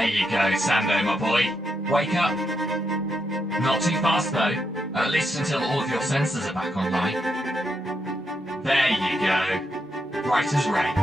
There you go, Sando, my boy. Wake up. Not too fast, though. At least until all of your sensors are back online. There you go. Bright as rain.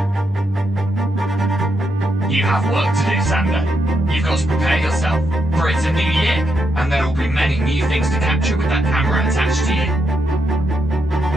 You have work to do, Sando. You've got to prepare yourself, for it's a new year, and there will be many new things to capture with that camera attached to you.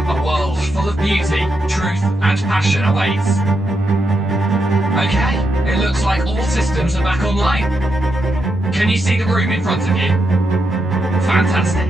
A world full of beauty, truth, and passion awaits. Okay, it looks like all systems are back online. Can you see the room in front of you? Fantastic.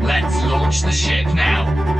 Let's launch the ship now.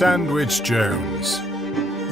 Sandwich Jones.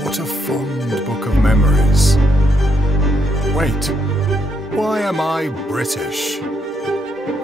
What a fond book of memories. Wait, why am I British?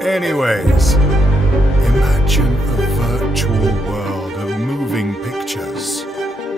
Anyways, imagine a virtual world of moving pictures,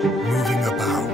moving about,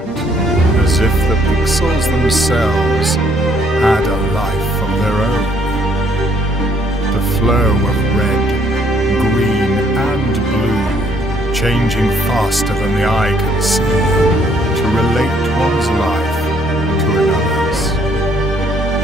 as if the pixels themselves had a life of their own. The flow of red, green, and blue, changing faster than the eye can see, to relate one's life to another's.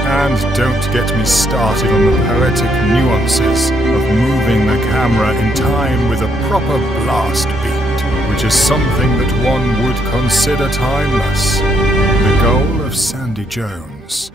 And don't get me started on the poetic nuances of moving the camera in time with a proper blast beat, which is something that one would consider timeless. The goal of Sandy Jones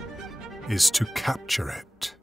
is to capture it.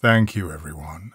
Thank you, everyone.